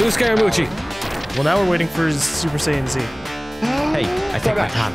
Do Scaramucci. Well, now we're waiting for Super Saiyan Z. Hey, I take my time.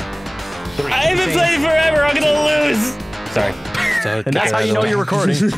I haven't played forever. I'm gonna lose. Sorry. So And that's how you know you're recording.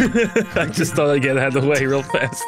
I just thought I'd get out of the way real fast.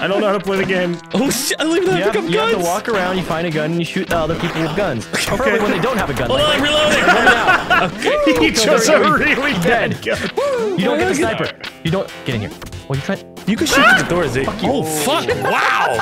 I don't know how to play the game. Oh shit! I don't even You have, you up have to walk around, you find a gun, and you shoot the other people with guns. Preferably when they don't have a gun. Hold like on, I'm right reloading. he chose a really Dead. bad gun. You don't get the sniper. You don't get in here. Well, you try. You can shoot through the doors. Oh fuck! Wow!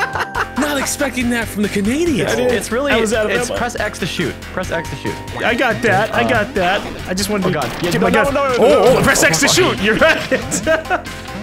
Not expecting that from the Canadians. It's really. I was out of it's ammo. press X to shoot. Press X to shoot. I got that. I uh, got that. I just wanted oh to God. Yeah, get no, my no, gun. no, no, oh, oh no, oh, no, press no, X to shoot. You're right.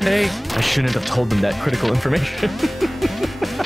Hey, I shouldn't have told them that critical information.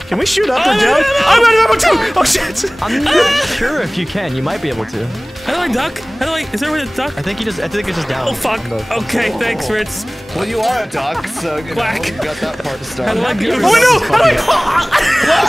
Can we shoot up Oh, or no, down? no, no. I'm out of ammo too. Oh shit. I'm not sure if you can. You might be able to. how do I duck? How do I? Is there a way to duck? I think you just. I think it's just down. Oh fuck! Okay, thanks, Ritz. Well, you are a duck, so you know, Quack. you got that part to start. How do I do? Oh no! How do I?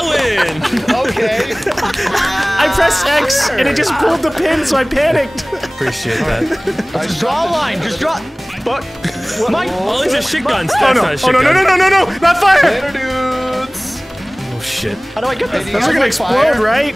Owen! Okay. I pressed X and it just pulled the pin, so I panicked. Appreciate that. Just draw a line. Just draw. Fuck. Mike. Oh, these are shit guns. Oh That's no! not a Oh shit no! No! gun. No! No! No! No! Not fire! Later, dudes. Oh shit. How do I get this? Hey, Those are gonna explode, fire? right?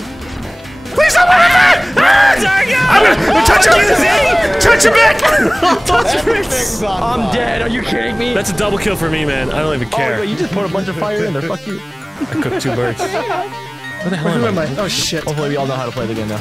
Please don't let it ah! I'm gonna touch him! Touch him back! touch Ritz! I'm fire. dead. Are you kidding me? That's a double kill for me, man. I don't even Oh, care. wait, you just put a bunch of fire in there. Fuck you. I cooked two birds. Where the hell Who am am I? I? Oh shit! Hopefully, we all know how to play the game now.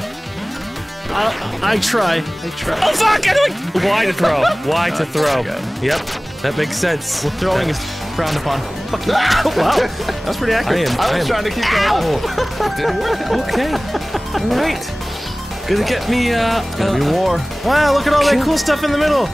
I, I try. I try. Oh fuck! I don't. Why to throw? Why to throw? Yep, that makes sense. Well, throwing is frowned upon. Fuck you. Wow, that's pretty I accurate. am. I I was am. trying to keep going. It didn't work. Okay. All right. Gonna get me. Uh. Gonna be uh war. Wow, look at all that cool stuff in the middle.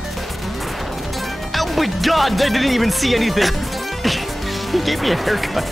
Oh my god, I didn't even see anything. he gave me a haircut.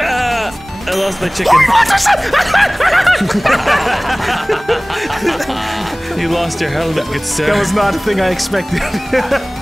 uh, I lost my chicken. Oh, you lost your helmet, good sir. That was not a thing I expected.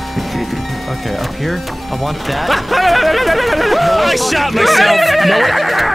Okay, up here. I want that. I shot myself.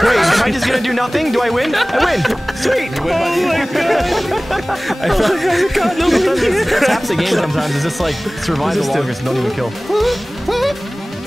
Wait, am I just gonna do nothing? Do I win? I win. Sweet. Oh, oh my god. Taps the game sometimes. It's just like survive the longest, don't even kill.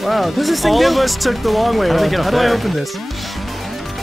wow, What's this thing all of us took the long way. do around. get How do I open this?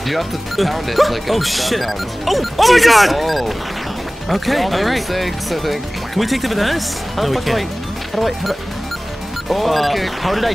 You have to pound it like a Oh gun shit. pound. Oh, Oh my god! Oh, Okay, all all right. mistakes, I think. Can we take the bananas? How No, the we fuck do I? How do I? How do I? Oh, Uh, okay. how did I?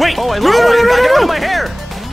Wait! Oh, I no, lost no, no, my, no, I no, got no, my hair.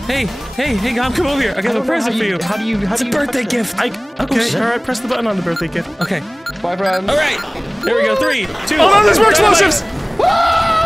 Hey, hey, hey, Gom, come over here. I got a don't know present how for you. How do you? How It's do a you birthday fuck gift. I, okay, shit. all right, press the button on the birthday gift. Okay. Bye, friends. All right. Here we go. Three, two. Oh no, there's more explosives!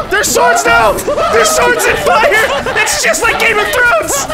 There's swords now! There's swords and fire! It's just like Game of Thrones!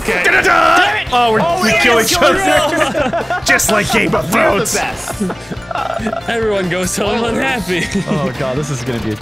okay. Da-da! Oh, we're, oh, we yes, kill each oh, other. Just like Game of You're the Thrones. best. Everyone goes home unhappy. Oh god, this is gonna be.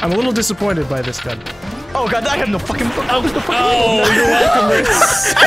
I'm a little disappointed by this gun. Oh god, I have no fucking. Oh, oh, you're welcome, Ritz.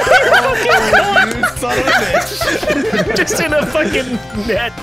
You son of a bitch. Just in a fucking net.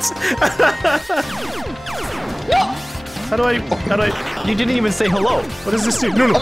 How do I, how do I, you didn't even say hello. what does this do? No, no, no.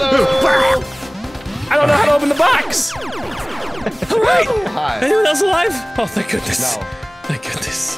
I don't know how to open the box. All right. Hi. Anyone else alive? Oh, thank goodness. No. Thank goodness.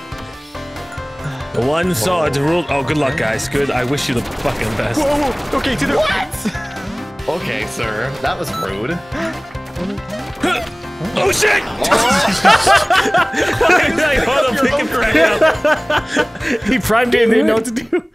The one sword ruled. Oh, good luck, guys. Good. I wish you the fucking best. Whoa, okay, to the. Okay, sir. That was rude. Oh shit! Hold on, pick right up. He primed it and didn't know what to do.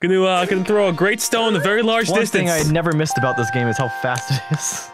Gonna uh, gonna throw a great stone a very large One distance. thing I never missed about this game is how fast it is.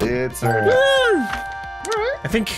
It's very nice. I think,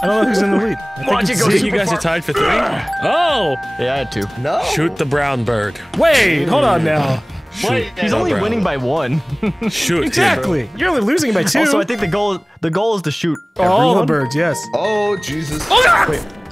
I don't know who's in the lead. I Watch it's it go super you guys far. are tied for three. Oh! Yeah, I had two. No. Shoot the brown bird. Wait, hold on now. Shoot He's the only brown winning by one. Shoot. Exactly. You're only losing by two. also, I think the goal the goal is to shoot all the birds, yes. Oh, Jesus. Oh,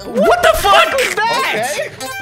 what the fuck? Was that? Okay.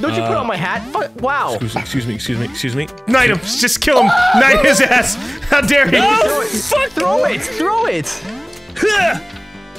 Don't you put uh, on my hat? Fu- wow. Excuse me, excuse me, excuse me, excuse me. Knight him. Just kill him. Knight his ass. How dare he? Oh, fuck! Throw it! Throw it!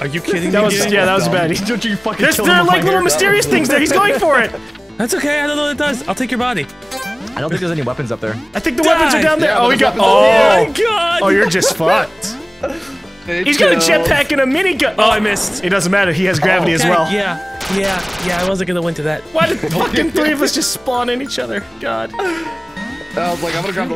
Are you kidding That me? was, yeah, that was bad. Don't you fucking There's, kill there him are like little hair. mysterious things there. He's going for it. That's okay. I don't know what it does. I'll take your body. I don't think there's any weapons up there. I think the weapons are down there. Yeah, oh, he there's got. weapons Oh my Oh, god! oh, you're just fucked. He's got a jetpack and a minigun. Oh, I missed. It doesn't matter. He has gravity as Okay, well. Yeah, yeah, yeah. I wasn't gonna win to that. Why did fucking three of us just spawn in each other? God. I was like, I'm gonna grab the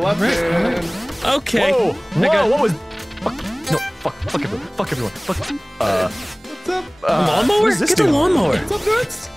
left hand. Okay. Whoa! Whoa! got- What was? Fuck! No! Fuck! Fuck everyone! Fuck everyone! Fuck! Uh. What's up? lawnmower? this Get the lawnmower. What's up, nuts?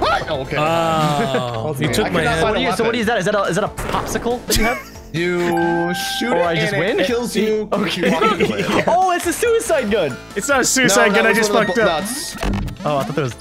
What? Oh, okay. Oh, you took I my cannot head. find What you, so what is that? Is that a is that a popsicle that you have? you shoot Or it I just and win? it kills you. Okay. You walk oh, it's a suicide gun. It's not a suicide that gun. I just fucked up. nuts. Oh, I thought there was.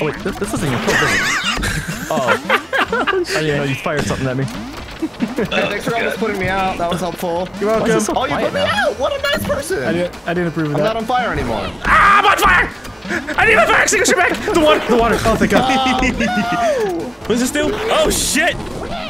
Oh wait, this, this doesn't even kill, does it? Oh. I didn't know you fired something at me. Hey, thanks for almost putting me out. That was helpful. You're welcome. it so Oh, you quiet put me now? out. What a nice person. I didn't, I didn't approve of I'm not on fire anymore. Ah, I'm on fire! I need my fire extinguisher back! The water, the water. Oh, thank God. What's this do? Oh shit!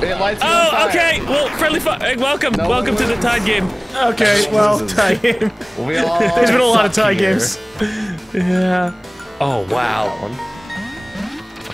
It lights Oh, fire. okay. Well, friendly fire. Hey, welcome, No welcome to the wins. tide game. okay, well, tie game. We all There's been a lot of suck tie here. games. Yeah. Oh wow.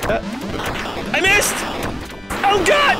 Uh, I missed. Oh god.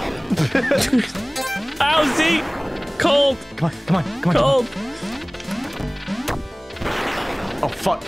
Ow, Z. Cold, Come on, come on, come on. cold. Oh fuck.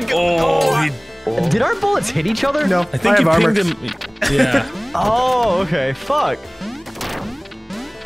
My god. Oh, he, Did our bullets hit each other? No, I think have you armor. pinged him. Yeah. Oh, okay. Fuck.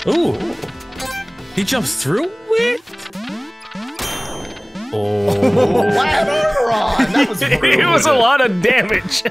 Ooh. He jumps through it. Oh. Why had armor on? That was rude. it was a lot of damage.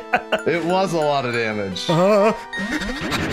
It was a lot of damage. Uh,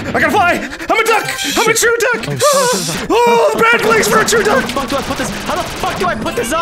I gotta fly! I'm a duck! I'm a true duck! Oh, oh, the bad place for a true duck! How the fuck do I put this? How the fuck do I put this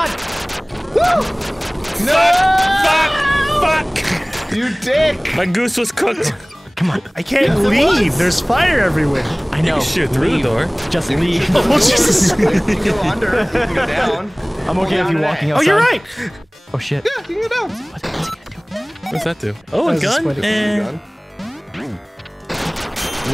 on? Fuck! Fuck! You dick! My goose was cooked. Come on. I can't leave. There's fire everywhere. I know. Shoot through the door. Just leave. Oh, Jesus. You can go under. You can go down. I'm okay with you walking outside. Oh, you're right. Oh shit. Yeah, you can go down. What's that do? Oh, a That's a gun? spider. Eh. Gun.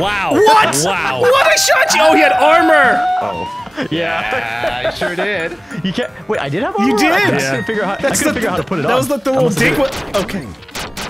Wow. What? Wow. What? I shot you. Oh, he had armor. Oh. Yeah. Yeah, I sure did. You can't. Wait, I did have. A- You armor? did. I just Yeah. couldn't figure out. How, I That's couldn't the, figure out how to put it that on. was the, the little must dick. did What? Okay.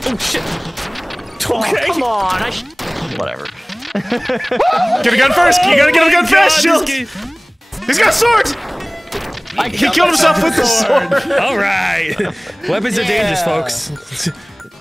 Oh shit. Oh, Okay. come on. I sh- Whatever. Get a gun first. You gotta get a gun first. my God, He's got a sword. he killed himself with the sword. game- All right. Weapons are dangerous, folks.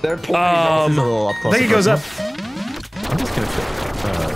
They're pointing. Um, a little up I close. think he goes up.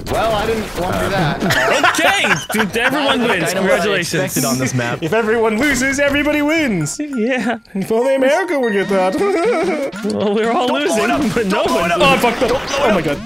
I'm just gonna. well, I didn't want to do that. Um, okay, dude, everyone wins. Congratulations. Expected on this map. If everyone loses, everybody wins. Yeah. If only America would get that. Well, we're all losing, but no one. oh, I fucked up. Oh my god.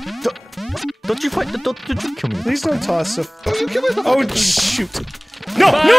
Don't you fight? Don't, don't, don't you kill me. Please don't toss a. you kill me. Oh shoot. No, Bye. no!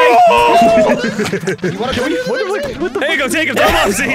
You want to kill me? What, what, what the There you go, take him. Throw him off, see?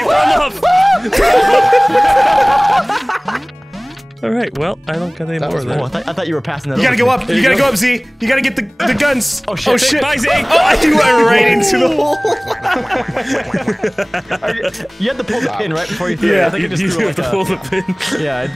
Throw him off. All right, well, I don't got any more of Oh, I that. thought, I thought you were passing that You gotta over go up. You you gotta go. go up, Z. You gotta get the, the guns. Oh, oh shit. Oh shit. Bye, Z. Oh, I threw it right into the hole. You had to pull the pin right before you threw it. Yeah. I think You, just you threw have like to a, pull the pin. Yeah.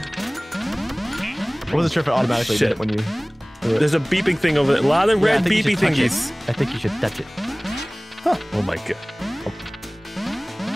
I wasn't sure if it automatically did it when you. There's a beeping thing over there. A lot of red think you beepy should touch it. thingies. I think you should touch it. Huh. Oh my god. Oh,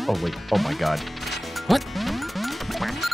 oh wait. Oh my god. What?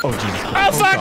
Oh Jesus. Oh, oh, fuck!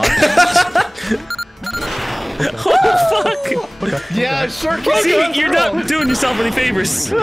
oh fuck! Yeah, it sure can. See, you're not doing yourself any favors.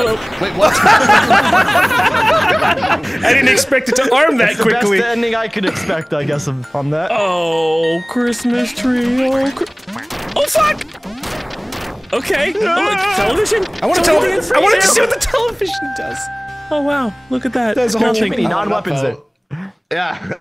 Hello. Wait, what? I didn't expect it to arm that The quickly. best ending I could expect, I guess, of- on that. Oh, Christmas tree. Oh, cr- oh fuck! Okay. Oh, television. I want to. I wanted to see what the television does. Oh wow! Look at that. There's a whole Nothing. Many non-weapons there. Yeah.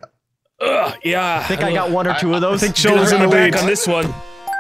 Ugh, yeah. I think I got one or two of those. I think Joel's in the I'm back lead. on this one.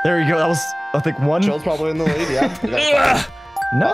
There you go. That was, I think, one. Joel's probably in the lead, yeah. No.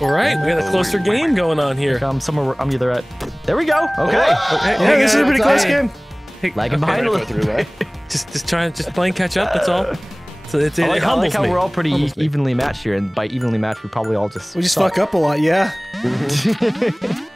All right, we got a closer game going on here. I'm somewhere. I'm either at. There we go. Okay. Yeah, this is a pretty close game. Hey, Lagging behind a Go little. through that. just, just trying, to just playing catch up. That's all. So it's, it, I like, it I like humbles how me. we're all pretty Humbles me. evenly matched here, and by evenly matched, we probably all just. We just suck. fuck up a lot, yeah.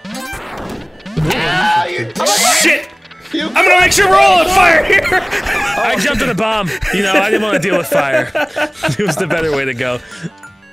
Ah, you. Shit! You I'm gonna make sure we're all on fire here. I jumped in a bomb. You know, I didn't want to deal with fire. it was the better way to go.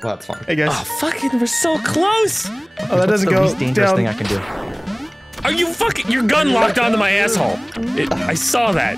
Well, that's fine. Hey guys. Oh, fucking, we're so close. Oh, that What's doesn't the go least dangerous down. thing I can do? Are you fucking? Your gun locked onto my asshole. It, I saw that.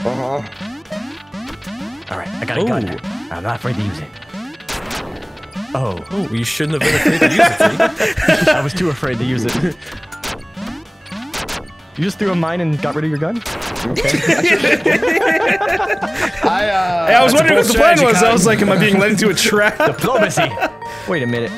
Uh-huh. All right, I got a gun. Ooh. I'm not afraid to use it. Oh, Oh, you shouldn't have been afraid to use it. I was too afraid to use it. You just threw a mine and got rid of your gun? I, uh, Hey, I was wondering what the plan strategy, was. I was like, am I being led into a trap? Diplomacy. Wait a minute.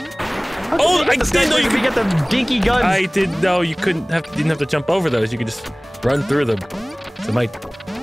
Oh, I didn't know you could could. get the dinky guns. I didn't know you couldn't have. Didn't have to jump over those. You could just run through them. So my,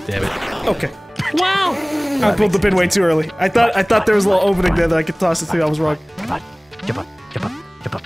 damn it. Okay. Wow. I pulled the pin way too early. I thought I thought there was a little opening there that I could toss it through. I was wrong. Come on. Jump up. Jump up. Jump up.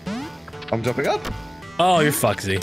I'm jumping up. Oh, you're fucksy.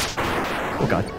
Oh god.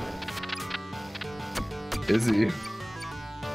Izzy.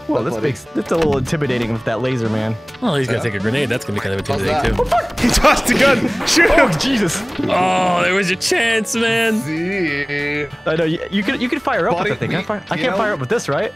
Well, this buddy? makes it's a little intimidating with that laser, man. Oh, he's gonna Yeah. take a grenade. That's gonna be kind of intimidating too. that? He tossed the gun. Shoot him. Oh Jesus! Oh, there was your chance, man. Izzy. I know you, you can you can fire up Buddy, with the thing. Can I, fire, I can't know- fire up with this, right?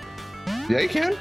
Yeah, you can.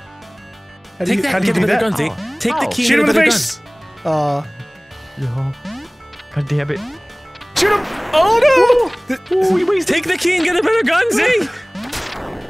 How do Take you, that. how do you get do another that? gun, Z. Oh. Take the Ow. key. Shoot him in the another face. Uh, No. God damn it! shoot him. Oh no. Ooh, we wasted. Take the key and get a better gun, Z.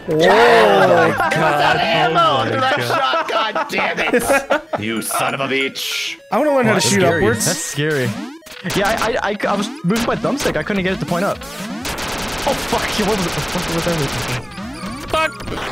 Oh, Whoa. Ammo oh, under that shot. God damn it. you son of a bitch. I want to learn how to shoot scary. upwards. That's scary. Yeah, I, I, I, I was moving my thumbstick. I couldn't get it to point up. Oh fuck! Yeah, what was it? What was that? Fuck.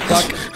Fuck.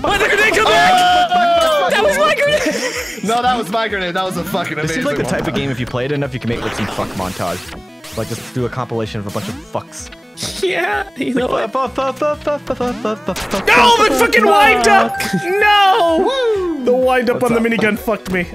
Why the grenade come back? Oh! That was my grenade. No, that was my grenade. That was a fucking This amazing seems like the one. type of game if you play it enough, you can make like some fuck montage. Like just do a compilation of a bunch of fucks. Yeah. You know what? No, the fucking wind up. No. The wind up on the minigun fucked me.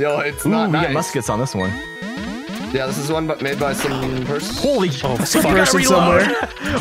Yo, it's Ooh, not we nice. got muskets on this one. Yeah, this is one bu- made by some person. Holy Oh, Some fuck. person somewhere.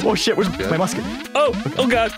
oh shit, where's my musket? Oh, oh god.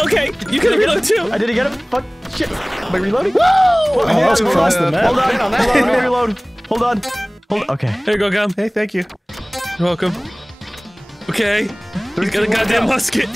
Okay, you can reload too. I didn't get it. Fuck shit. Am I reloading? Oh, that was across the Hold map. on. Hold on. Let me reload. Hold on. Hold. Okay. Here you go, Gum. Hey, thank you. You're welcome. Okay. He's got a goddamn musket.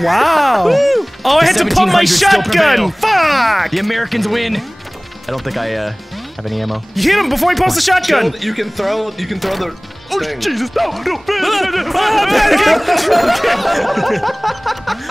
Wow. Oh, I had to pump my shotgun. Fuck. The Americans win. I don't think I uh, have any ammo. You hit him before he pumps the shotgun. Shield, you can throw. You can throw the. Oh thing. Jesus! No! No! Damn. Ah, ah,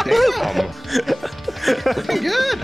ah, Pretty good.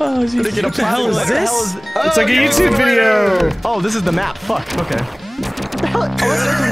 Oh, Jesus. What the hell is What the this? hell is- It's like a Oh, YouTube no. video. Oh, this is the map. Fuck. Okay.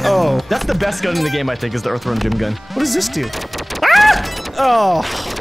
Oh, That's the best gun in the game, I think, is the Earthworm Jim gun. what does this do? Ah! Oh,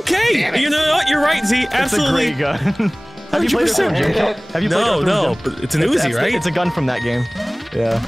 Okay. You know what? You're right, Z. Absolutely. It's a Absolutely. great gun. Have you played 100%. Earthworm Jim? Have you No, Earthworm no. Jim? But it's an That's Uzi, right? It's a gun from that game. Yeah.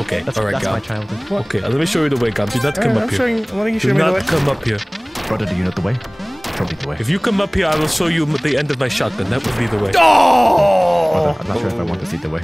Okay. That's, All right, that's my Gum. childhood. Okay, let me show you the way, Gum. Do not come Alright, up I'm here. showing. I'm letting you show Do me the not come up here. Brother, do you know the way? Show me the way. If you come up here, I will show you the end of my shotgun. That would be the way. Oh, Brother, I'm not sure if I want to see the way.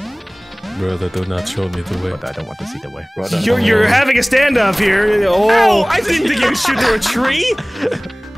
Brother, do not show me the way. But I don't want to see the way. you're you're having a standoff here. Oh, Oh, I didn't think you could shoot through a tree.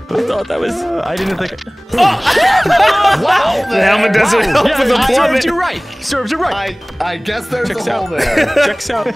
I thought that was. Uh, I didn't think. Wow. The helmet doesn't help with the serves plummet. you right. Serves you right. I I guess there's Checks a hole out. there. Checks out.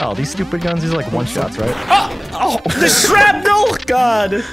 Oh, these stupid guns. These are like one shots, right? Ah! Oh, the shrapnel. God.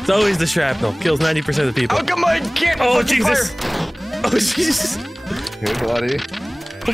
It's always the shrapnel. Kills 90% of the people. come on, get Oh, Jesus. Oh, Jesus. Here, buddy.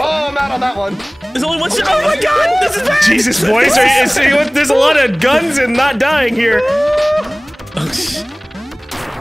Oh, I'm out on that one. There's only one shot. Oh, my God. This is bad. Jesus, boys, are you, see what- there's a lot of guns and not dying here. Oh, sh-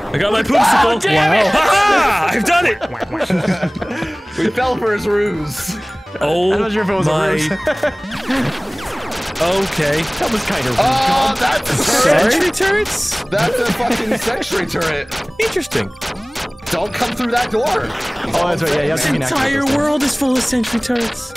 I got my poopsicle. Wow. Ah, ah, ha I've done it. We fell for his ruse. Oh, I'm not sure if it was a my. ruse. okay. That was kind of Oh, that's a turret. Sentry turrets? That's a fucking sentry turret. Interesting. Don't come through that door. Oh, that's right. Yeah, you have to The be next to entire world is full of sentry turrets.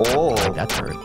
Oh. That's hurt.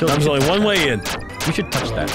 There's only one way in. We should touch that.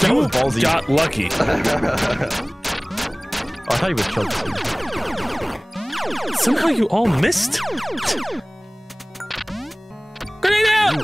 That was ballsy. Got lucky. Oh, I thought he was choked. Somehow you all missed. Grenade out!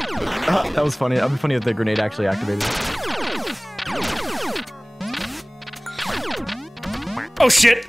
Uh, that was funny. That'd be funny if the grenade actually activated. Oh shit.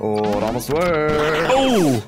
Oh, it almost worked. Oh!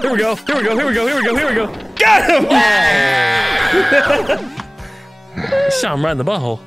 Here we go. Here we go. Here we go. Here we go. Here we go. Got him. Shot him right in the butthole.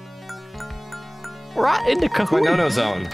Right into My Kahoot. no-no zone.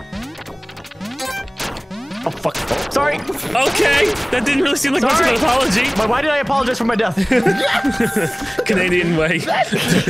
Oh fuck. Sorry. Okay, that didn't really seem like much of an apology. But why did I apologize for my death? Canadian way.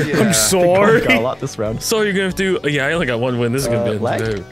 Yeah. I'm sorry. Got a lot this round. So you're gonna have to. Yeah, I only got one win. This is gonna Uh, be. lag? no. Is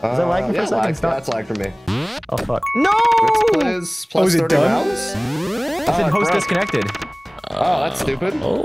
that lagging for yeah, a second? lag. It's not- That's lag for me. Oh fuck. No! Ritz plays plus Oh, is it 30 done? rounds? I said Oh, host bro. disconnected. Oh, that's stupid. Oh,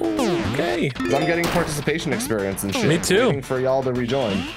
okay. 'Cause I'm getting participation experience and shit. Me too. Waiting for y'all to rejoin.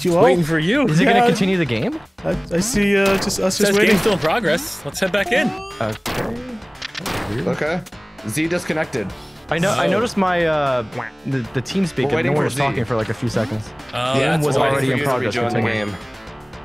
You all? Waiting for you. Is it Yeah. gonna continue the game? I, I see uh, just us Says just waiting. game's still in progress. Let's head back in. Okay. Okay. Z disconnected. I know. I Oh. noticed my uh the, the TeamSpeak and waiting no one was Z. talking for like a few seconds. Uh, yeah, was already in progress, rejoin the game.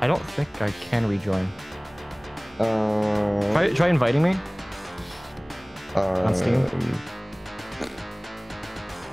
I don't think I can rejoin. Uh, Try, try inviting me. on Steam? um,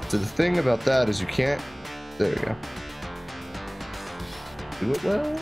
So the thing about that is you can't. There you go. Do it well.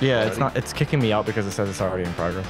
Yeah, it's not. It's kicking me out because it says it's already in progress.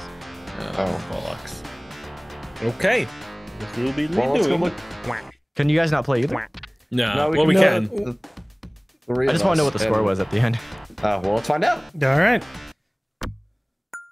Oh. oh bollocks. Okay. This will be Well, let's go look. Can you guys not play either? No, No, we well, we can- can. I just want to know what the score was at the end. Oh, well, let's find out. All right.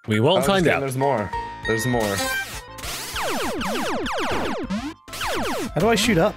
We won't find out. There's more. There's more. How do I shoot up?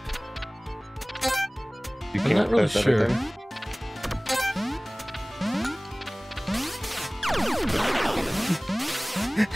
You I'm not really sure. everything.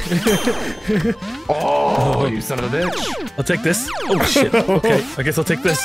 Oh, oh, you son of a bitch. I'll take this. Oh shit. Okay, I guess I'll take this.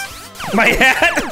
My hat.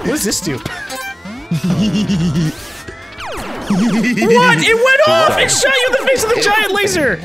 what does this do? what? It went off! It shot you in the face with a giant laser!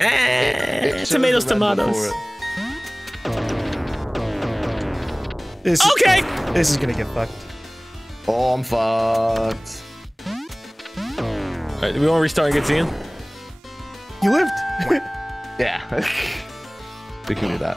Eh. It tomatoes, tomatoes. before it. This is, Okay. This is gonna get fucked. Oh, I'm fucked. Alright, we want to restart and get Zian? You lived. Yeah. we can do that.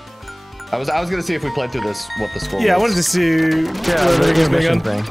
I was I was gonna see if we played through this what the score yeah, I wanted to see Yeah, the it was being intermission on. thing.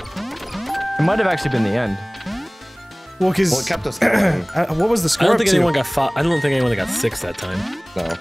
It might have actually been the end. Well, because Well, it kept us going. uh, what was the score? I don't up think to? anyone got five. I don't think anyone got six that time. no.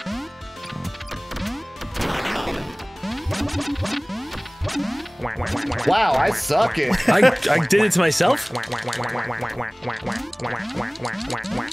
Wow, I suck it. I, I did it to myself.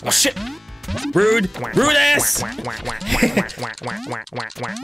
Oh shit! Rude, rude ass,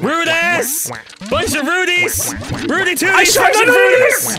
rude ass, bunch of rudies, Rudy tooties, shot bunch of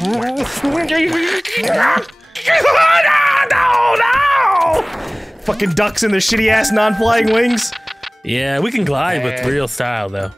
none of rudies. no, no! Fucking ducks in their shitty ass non-flying wings. Yeah, we can glide with real style though.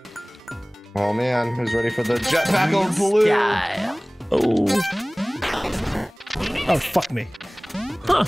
Oh man, who's ready for the jetpack over balloon? Oh, Oh fuck me. huh.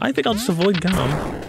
I think I'll just avoid gum.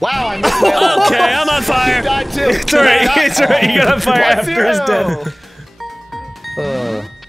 Wow, I missed my Okay, I'm on fire. died too. It's alright. It's alright. You got on fire after his dead.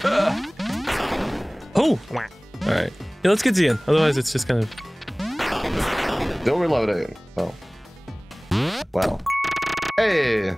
Uh, Oh, all right. Yeah, let's get Zian. Otherwise, it's just kind of. still reloading. Oh. Well. Hey.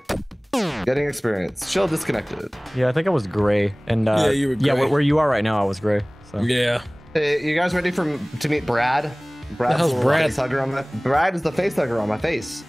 Getting experience. Shield disconnected. Yeah, I think I was gray. And uh, Yeah, you were Yeah, where, where you are right now, I was gray. So. Yeah. Hey, you guys ready for to meet Brad? Brad's hell's the Brad? face hugger on my Brad is the face hugger on my face.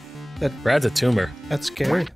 Brad's a tumor. That's scary.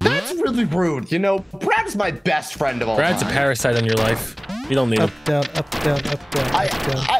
That's really rude. You know, Brad's my best friend of all Brad's a parasite on your life. You don't need Up, him. down, up, down, up, down, I, up, down. I,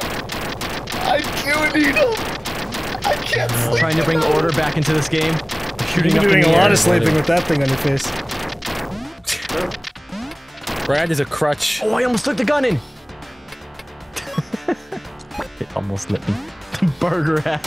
I do need him. I can't sleep. Trying to bring order back into this game. Shooting You're doing a lot of sleeping with that thing on your face. Brad is a crutch. Oh, I almost took the gun in. it almost lit me. Burger hat.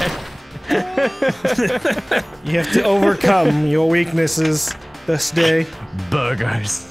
You have to overcome your weaknesses this day. Burgers.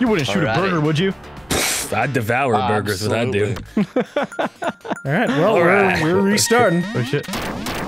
You wouldn't shoot Alrighty. a burger, would you? I'd devour burgers with that dude. All right. Well, right. we're, we're restarting. Oh shit.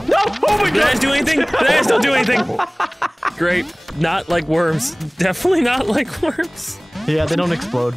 No, oh Did I do anything? Did I still do anything? Great. Not like worms. Definitely not like worms. Yeah, they don't explode.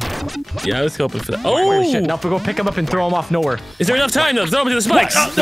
Yeah, I was hoping for that. Oh shit! Oh! Now if we go pick them up and throw them off nowhere. Is there enough time though? Throw him to the spikes. Oh,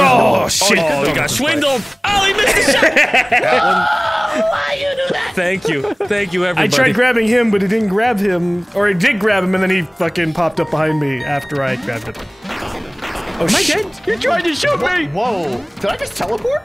oh, shit. Oh, you got swindled. Oh, he missed the shot. Why you do that? Thank you. Thank you, everybody. I tried grabbing him, but it didn't grab him. Or it did grab him, and then he fucking popped up behind me after I grabbed him. Oh, Am I shit. dead? You're trying to shoot me! Whoa! Did I just teleport?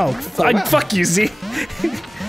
Oh, f- I, fuck you, Z.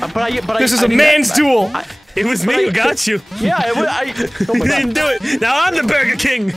Uh, but I, but This I, is I a man's I- duel. It was me who got you. Yeah, it was, I. Oh You didn't do it. Now I'm the Burger King.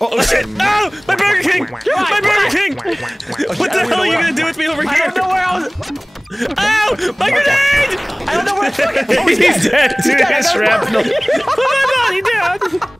Oh, shit! No, my Burger King! My Burger King! What the hell are you gonna do with me over here? I don't know where I was. Ow! My grenade! I don't know where it's fucking. Oh, he's He's dead. Dude, dead, I that's shrapnel. Put my body down!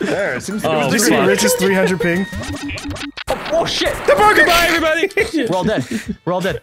There, it seems to Oh, be Did you see. Rich's 300 ping? Oh shit! The burger! Goodbye, everybody! We're all dead. We're all dead.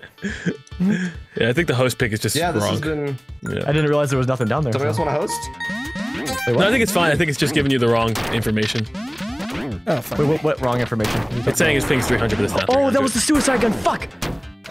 yeah, I think the host pick is just Yeah, this wrong. has been. I didn't realize there was nothing down there. Somebody else want to host? Wait, No. I think it's fine. I think it's just giving you the wrong information. Oh, fuck. Wait, what, what wrong information? It's saying his ping's 300, but it's not. Oh, that was the suicide gun. Fuck.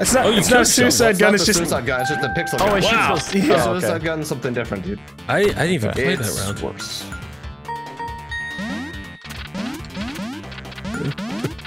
It's not, Oh, it's not a killed someone. suicide It's gun, it's the just. suicide gun. It's just a pixel Oh, gun. it shoots Wow. those. The Oh, okay. suicide gun's something different, dude. I, I didn't even play It's that round. worse.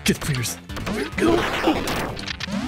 Get the fingers.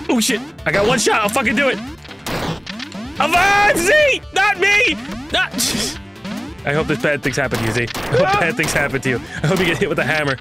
Oh shit! I got one shot. I'll fucking do it. Avon Z, not me. Not. I hope this bad things happen to you, Z. I hope bad things happen to you. I hope you get hit with a hammer.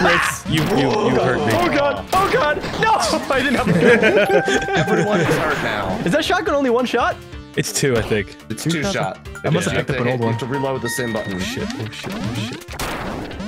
Ritz, you you you hurt me. Oh god! Oh god! No! I didn't have. a Everyone is hurt now. Is that shotgun only one shot? It's two, I think. It's two shot. I must have picked up an hit- old You one. have to reload with the same button. Oh shit! Oh shit! Oh shit!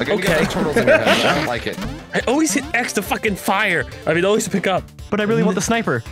Like, Okay. got turtles in your head. I don't like it. I always hit X to fucking fire. I mean, always to pick up. But I really want the sniper.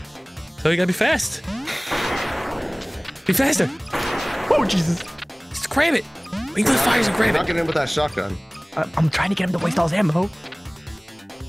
So you gotta be fast. Be faster. Oh Jesus! Just grab it. Wait until it fires and grab Not it. getting in with that shotgun. I, I'm trying to get him to waste all his ammo.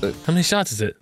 How many shots is it?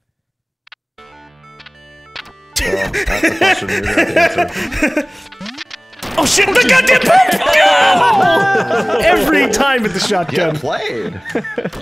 Well, that's a question you're gonna have to answer. Oh shit, the goddamn pump! Every time with the Get shotgun. played.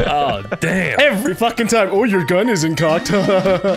Oh damn. Every fucking time. Oh, your gun isn't cocked. yeah.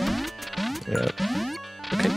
Okay.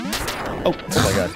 Oh, Oh my god.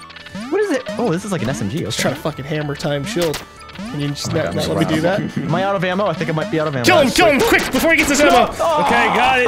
What is it? Oh, this is like an SMG. Okay. I was trying to fucking hammer time shield. Can you just not, I'm not let me do that? Am I out of ammo? I think I might be out of ammo. Kill him, kill him, quick, before he gets his ammo! Okay, got it.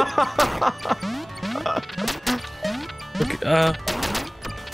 Okay, uh.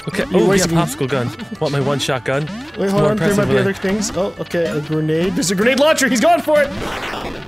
Okay. Oh, yeah, wasting- popsicle gun. Want my one shot gun? Wait, hold on, there impressive might be than other things. Oh, okay, a grenade. There's a grenade launcher, he's going for it!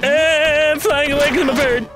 Eh, and flying away because I'm a bird.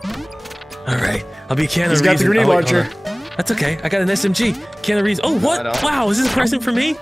All right, I'll be Keanu He's got the grenade oh, wait, launcher. That's okay. I got an SMG. Keanu Reeves. Oh, what? Wow, is this a present for me?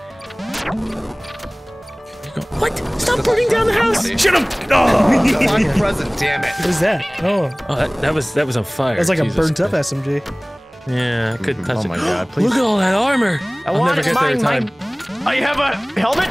What? Stop burning down the house! Shoot him! Oh, I'm present, damn it. what is that? Oh, Oh, that, that was that was on fire. that's like a burnt up Christ. SMG. Yeah, I couldn't touch Oh it. my god, please. Look at all that armor. I'll want never it, get there in mine, time. I have a helmet.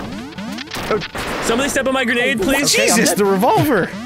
Somebody step on my grenade, oh, please. Okay, Jesus, the revolver!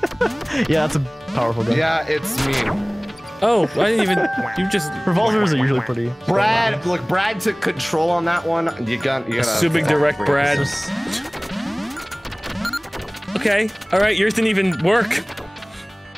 Yeah, that's a powerful gun. Yeah, it's me. Oh, I didn't even. You just. Revolvers are usually pretty. Brad, look, Brad took control on that one. You got, you got Assuming direct Brad. Okay. All right. Yours didn't even work.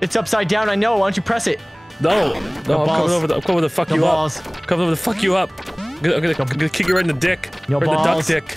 It's upside down. I know. Why don't you press it? No. No. I'm balls. coming over. The, I'm coming to fuck No you balls. up. Coming over to fuck you up. I'm gonna, I'm gonna, I'm gonna kick you right in the dick. No or the duck balls. dick.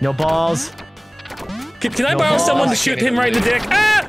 No balls. Can, can I No borrow balls. someone to shoot him right in the dick? Ah!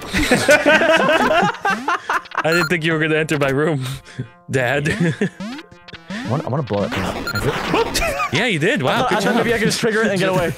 I didn't think you were gonna enter my room, Dad. I want, I want to blow thing up. Yeah, you did. Wow, I thought job. maybe I could just trigger it and get away.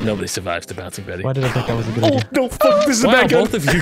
Nobody survives the bouncing Betty. Why did I think that was a good Oh, idea? Oh no, fuck, this is a Wow, bad gun. both of you.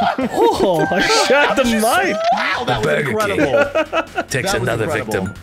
Oh, I shot the mine. Wow, that was Burger King. incredible. Takes That was another incredible. victim.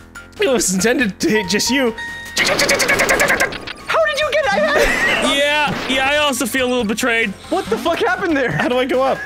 It was intended to hit just you. How did you get that? Yeah, yeah. I also feel a little betrayed. What the fuck happened there? How do I go up?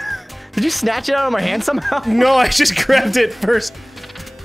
Did you snatch it out of my hand somehow? No, I just grabbed it first.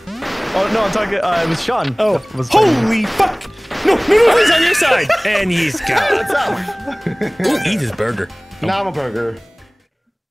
Oh no, I'm talking. Uh, it was Sean. Oh, was holy fuck! No, no, no! he's on your side, and he's got it. Ooh, eat his burger. Now I'm a burger.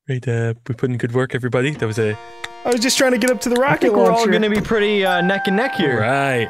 Right, uh, we put in good work, everybody. That was a I was just trying to get up to the I rocket think we're all gonna be pretty uh, neck and neck here. right.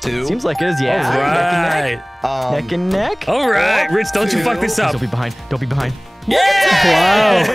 Two. Seems like it is. Yeah. Right. Um, Neck and neck. All right, Rich. Don't you fuck this Please up. Don't be behind. Don't be behind. Yeah. Wow.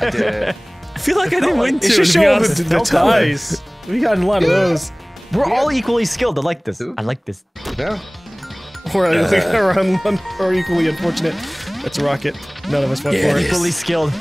I did it. I feel like I didn't win too. It should to be show honest. the, the ties. We got a lot of those. We're all equally skilled. I like this. Who? I like this. Yeah. Or, or, un- un- or equally unfortunate. That's a rocket. None of us went Yeah, for it it. is. Equally skilled.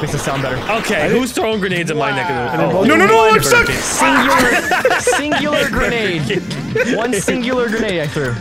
Makes it sound better. Okay, who's throwing grenades at my neck of the? Oh, no, no, no! I'm stuck! Singular, singular grenade. One singular grenade I threw.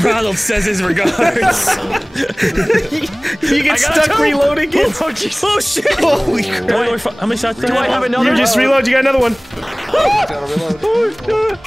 Ronald says his regards. You get stuck reloading it. Oh oh shit! Holy crap! How many, more fu- how many shots do, Do I have another? You just reload. You got another one. Gotta reload.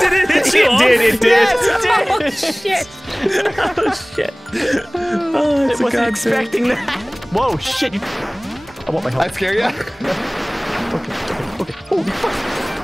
Did it hit you? It did. It did. Oh, oh, oh, I wasn't expecting that. Whoa, shit. you- I want my I scare you? Okay. okay, okay. Holy fuck.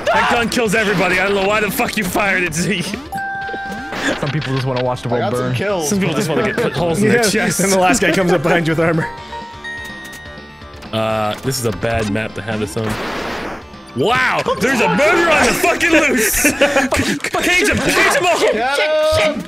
That gun kills everybody. I don't know why the fuck you fired it, Z. Some people just want to watch the I world got some burn. kills. Some people just want to get put holes in their chest. and the last guy comes up behind you with armor. Uh, this is a bad map to have this on. Wow! There's a murderer on the fucking loose! cage him! Cage him all!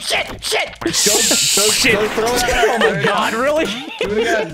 Get him! Shit, shit! Go, go, Shit. go throw it at. Oh my God, really? Do it again.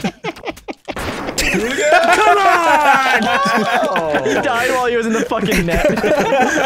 Do it again. Come on! He died while he was in the fucking net.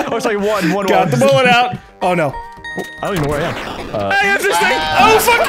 or sorry, one, one, Got the bullet out. Oh no. I don't even know where I am. Uh, I have this thing! Oh fuck!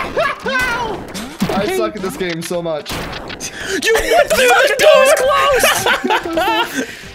I suck at this game so much. You went through the door close!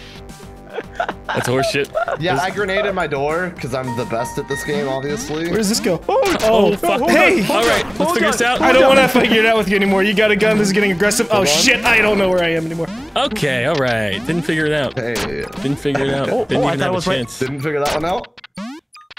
That's horseshit. Yeah, I grenaded my door because I'm the best at this game, obviously. Where does this go? Oh, Oh, fuck. Hey, Alright, let's hold figure on. this out. I don't want to figure it out with you anymore. You got a gun. This is getting aggressive. Oh on. shit! I don't know where I am anymore. Okay, alright. Didn't figure it out. Hey, Didn't figure it out. Oh, Didn't oh, I even thought have it a was right. chance. didn't figure that one out.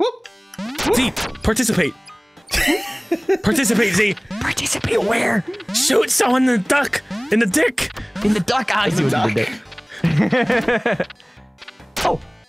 Whoop. Z, participate. participate, Z. participate where? Shoot someone in the duck. In the dick. In the duck eyes. In the duck.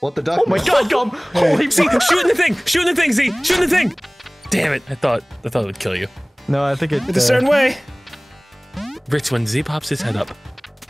did it. What the duck? oh my god, Gum! Holy Z, fuck. shoot the thing. Shooting the thing, Z. Shooting the thing. Damn it. I thought I thought it would kill you. No, I think it. It's a certain uh, way. Rich, when Z pops his head up,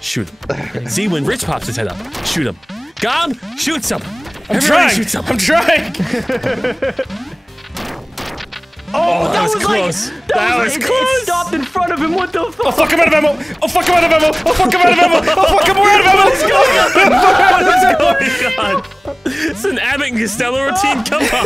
shoot him. Z, when Rich pops his head up, shoot him. Gob, shoot some. I'm Everybody trying. shoot some. I'm trying. Oh, oh, that, was, like- close. that was it, close. It stopped in front of him. What the fuck? Oh fuck? fuck! I'm out of ammo. Oh fuck! I'm out of ammo. Oh fuck! I'm out of ammo. Oh fuck! I'm out of ammo. Let's go. what is going on? It's an Abbott and Costello routine. Come on.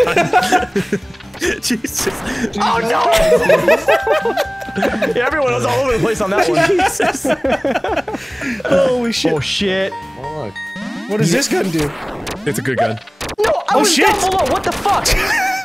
Jesus. Oh no! yeah, everyone was all over the place on that one. Jesus. Holy shit! Oh shit! Fuck. What does this gun do? It's a good gun. No, I Oh, was shit. down below. What the fuck?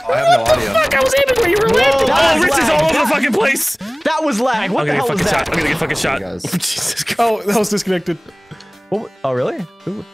I have no audio. I was aiming where you were landing. Oh, was Rich is all over the fucking place. That was lag. What I'm the gonna hell get was fucking shot. that? I'm gonna get fucking shot. guys. Jesus Christ. Oh, that was disconnected. What- oh really? Ooh.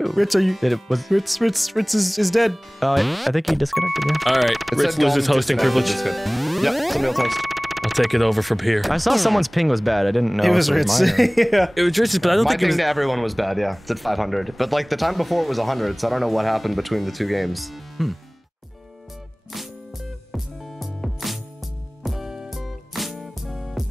Ritz, are you? Did it was? Ritz, Ritz, Ritz is, is dead. Uh, I think he disconnected. Yeah. All right. It Rich said loses hosting disconnected. privilege. Yep, somebody else host. I'll take it over from here. I saw someone's ping was bad. I didn't know. it was if Ritz. yeah. It was Rich's, but I don't My think it was. to everyone was bad, yeah. It's at 500. But like the time before it was 100, so I don't know what happened between the two games.